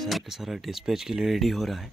हमारा डिस्पैच के लिए रेडी हो रहा है।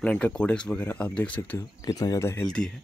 प्लांट का कोडेक्स वगैरह आप देख सकते हो, कितना ज़्यादा हेल्दी है।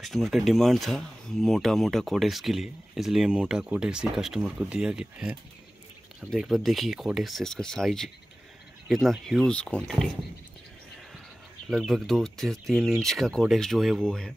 कस्टमर का डिमांड था मोटा मोटा कोडेक्स के लिए, इसलिए मोटा कोडेक्स ही कस्टमर को दिया गया है। अब एक बार देखिए कोडेक्स इसका साइज़ कितना ह्यूज क्वांटिटी लगभग दो से तीन इंच का कोडेक्स जो है वो है।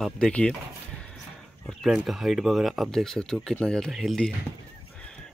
आप देखिए, और प्लांट का हाइट वगैरह आप देख सकते हो, कितना ज़्यादा हेल्दी है।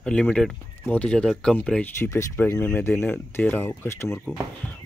लिमिटेड बहुत ही ज़्यादा कम प्राइस चीपेस्ट प्राइस में मैं देने, दे रहा हूँ कस्टमर को।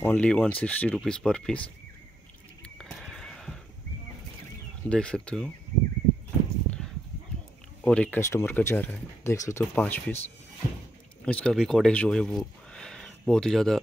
Only one sixty rupees per piece देख सकते हो। और एक कस्टमर का जा रहा है। देख सकते हो, पाँच पीस इसका भी कॉडेक्स जो है, वो बहुत ही ज़्यादा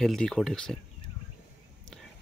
हेल्दी कॉडेक्स है।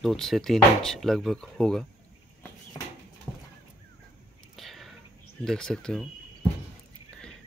दो से तीन इंच लगभग होगा। देख सकते हो।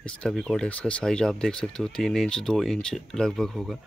इसका भी कॉडेक्स का साइज़ आप देख सकते हो तीन इंच दो इंच लगभग होगा।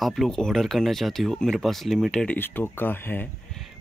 आप लोग ऑर्डर करना चाहते हो मेरे पास लिमिटेड स्टॉक का है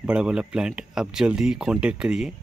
बड़ा वाला प्लांट आप जल्दी ही कांटेक्ट करिए।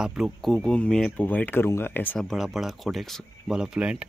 आप लोग को, को मैं प्रोवाइड करूँगा ऐसा बड़ा बड़ा कोडेक्स वाला प्लांट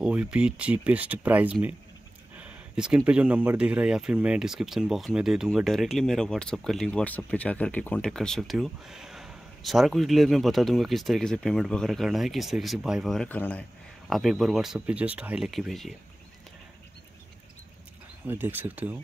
वो भी चीपेस्ट प्राइस में। स्क्रीन पे जो नंबर दिख रहा है या फिर मैं डिस्क्रिप्शन बॉक्स में दे दूँगा डायरेक्टली मेरा व्हाट्सअप का लिंक व्हाट्सअप पे जा करके कांटेक्ट कर सकते हो। सारा कुछ डिटेल मैं बता दूँगा किस तरीके से पेमेंट वगैरह करना है, किस तरीके से बाय वगैरह करना है। आप एक बार व्हाट्सअप पे जस्ट हाई लिख के भेजिए। देख सकते हो।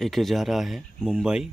एक जा रहा है मुंबई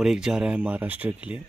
और एक जा रहा है महाराष्ट्र के लिए।